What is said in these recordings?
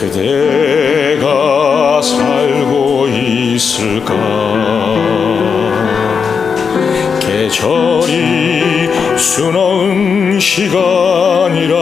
그대가 살고 있을까? 계절이 수놓은 시간이란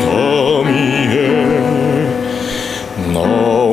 더미에 너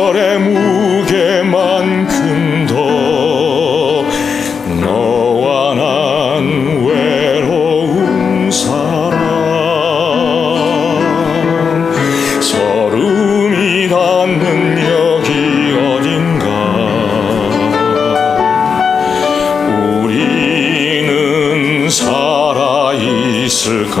있을까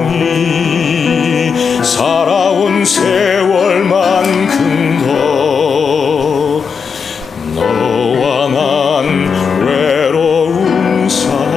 우회투성이 살아온 세월만큼도 너와 난 외로운 사람.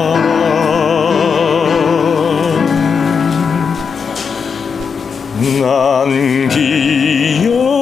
난 기억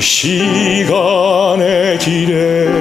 시간의 길엔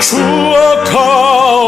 추억하오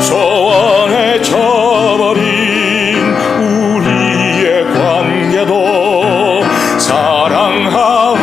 소원에 져버린 우리의 관계도 사랑하오.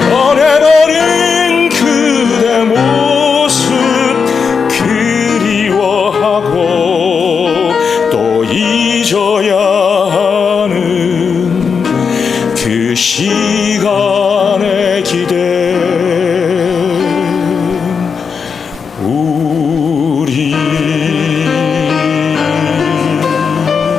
변해버린 그대 모습 그리워하고 또 잊어야 하는 그 시간